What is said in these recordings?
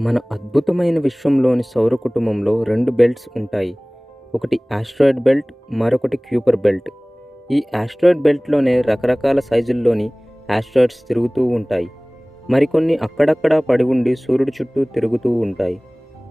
మన అద్భుతమైన విశ్వంలోని సౌర కుటుంబంలో రెండు బెల్ట్స్ ఉంటాయి. ఒకటి ఆస్ట్రాయిడ్ బెల్ట్ మరొకటి క్యూపర్ బెల్ట్. ఈ ఆస్ట్రాయిడ్ బెల్ట్లోనే రకరకాల సైజుల్లోని ఆస్ట్రాయిడ్స్ తిరుగుతూ ఉంటాయి. మరికొన్ని అక్కడక్కడా పడి ఉండి సూర్యుడి చుట్టూ తిరుగుతూ ఉంటాయి.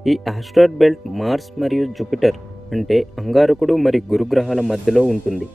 ఈ ఆస్ట్రాయిడ్ బెల్ట్ మార్స్ మరియు జూపిటర్ అంటే అంగారకుడు మరియు గురుగ్రహాల మధ్యలో ఉంటుంది.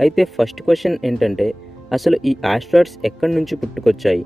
అయితే ఫస్ట్ క్వశ్చన్ ఏంటంటే అసలు ఈ ఆస్ట్రాయిడ్స్ ఎక్కడి నుంచి పుట్టుకొచ్చాయి?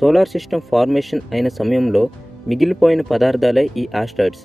సోలార్ సిస్టమ్ ఫార్మేషన్ అయిన సమయంలో మిగిలిపోయిన పదార్థాలే ఈ ఆస్ట్రాయిడ్స్.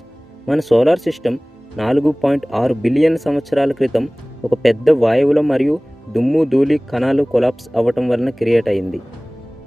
మన సోలార్ సిస్టమ్ నాలుగు పాయింట్ ఆరు బిలియన్ సంవత్సరాల క్రితం ఒక పెద్ద వాయువుల మరియు దుమ్ము ధూళి కణాలు కొలాప్స్ అవ్వటం వలన క్రియేట్ అయింది.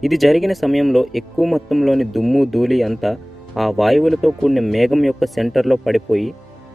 ఇది జరిగిన సమయంలో ఎక్కువ మొత్తంలోని దుమ్ము ధూళి అంతా ఆ వాయువులతో కూడిన మేఘం యొక్క సెంటర్లో పడిపోయి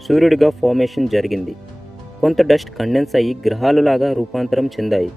సూర్యుడిగా ఫార్మేషన్ జరిగింది. కొంత డస్ట్ కండెన్స్ అయ్యి గ్రహాలులాగా రూపాంతరం చెందాయి.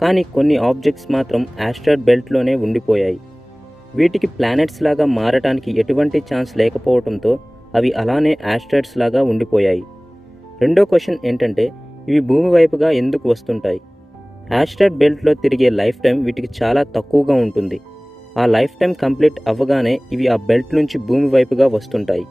కానీ కొన్ని ఆబ్జెక్ట్స్ మాత్రం ఆస్ట్రాయిడ్ బెల్ట్లోనే ఉండిపోయాయి. వీటికి ప్లానెట్స్ లాగా మారటానికి ఎటువంటి ఛాన్స్ లేకపోవడంతో అవి అలానే యాస్ట్రాయిడ్స్ లాగా ఉండిపోయాయి. రెండో క్వశ్చన్ ఏంటంటే ఇవి భూమి వైపుగా ఎందుకు వస్తుంటాయి? యాస్ట్రాయిడ్ బెల్ట్లో తిరిగే లైఫ్ టైం వీటికి చాలా తక్కువగా ఉంటుంది. ఆ లైఫ్ టైం కంప్లీట్ అవ్వగానే ఇవి ఆ బెల్ట్ నుంచి భూమి వైపుగా వస్తుంటాయి.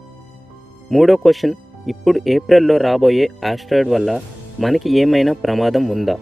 మూడో క్వశ్చన్ ఇప్పుడు ఏప్రిల్లో రాబోయే యాస్ట్రాయిడ్ వల్ల మనకి ఏమైనా ప్రమాదం ఉందా?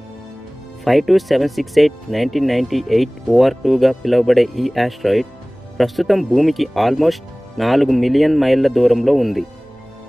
Five two seven six eight nineteen ninety eight OR టూగా పిలువబడే ఈ ఆస్ట్రాయిడ్ ప్రస్తుతం భూమికి ఆల్మోస్ట్ నాలుగు మిలియన్ మైళ్ళ దూరంలో ఉంది.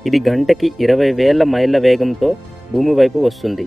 ఇది గంటకి ఇరవై వేల మైళ్ళ వేగంతో భూమి వైపు వస్తుంది.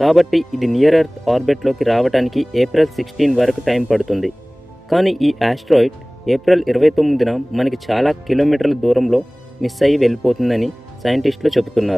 కాబట్టి ఇది నియర్ ఎర్త్ ఆర్బిట్లోకి రావడానికి ఏప్రిల్ సిక్స్టీన్ వరకు టైం పడుతుంది. కానీ ఈ ఆస్ట్రాయిడ్ ఏప్రిల్ ఇరవై తొమ్మిదిన మనకి చాలా కిలోమీటర్ల దూరంలో మిస్ అయ్యి వెళ్ళిపోతుందని సైంటిస్టులు చెబుతున్నారు.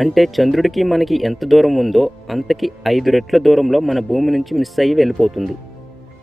అంటే చంద్రుడికి మనకి ఎంత దూరం ఉందో అంతకి ఐదు రెట్ల దూరంలో మన భూమి నుంచి మిస్ అయ్యి వెళ్ళిపోతుంది.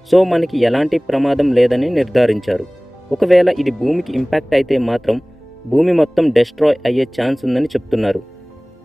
సో మనకి ఎలాంటి ప్రమాదం లేదని నిర్ధారించారు. ఒకవేళ ఇది భూమికి ఇంపాక్ట్ అయితే మాత్రం భూమి మొత్తం డెస్ట్రాయ్ అయ్యే ఛాన్స్ ఉందని చెప్తున్నారు.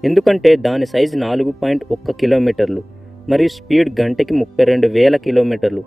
ఎందుకంటే దాని సైజ్ నాలుగు పాయింట్ ఒక్క కిలోమీటర్లు మరియు స్పీడ్ గంటకి ముప్పై రెండు వేల కిలోమీటర్లు.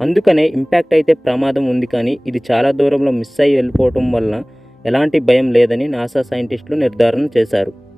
అందుకనే ఇంపాక్ట్ అయితే ప్రమాదం ఉంది కానీ ఇది చాలా దూరంలో మిస్ అయ్యి వెళ్ళిపోవటం వలన ఎలాంటి భయం లేదని నాసా సైంటిస్టులు నిర్ధారణ చేశారు.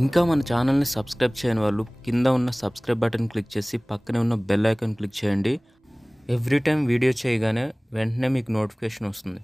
ఇంకా మన ఛానల్ని సబ్స్క్రైబ్ చేయని వాళ్ళు కింద ఉన్న సబ్స్క్రైబ్ బటన్ క్లిక్ చేసి పక్కనే ఉన్న బెల్ ఐకాన్ క్లిక్ చేయండి. ఎవ్రీ టైం వీడియో చేయగానే వెంటనే మీకు నోటిఫికేషన్ వస్తుంది.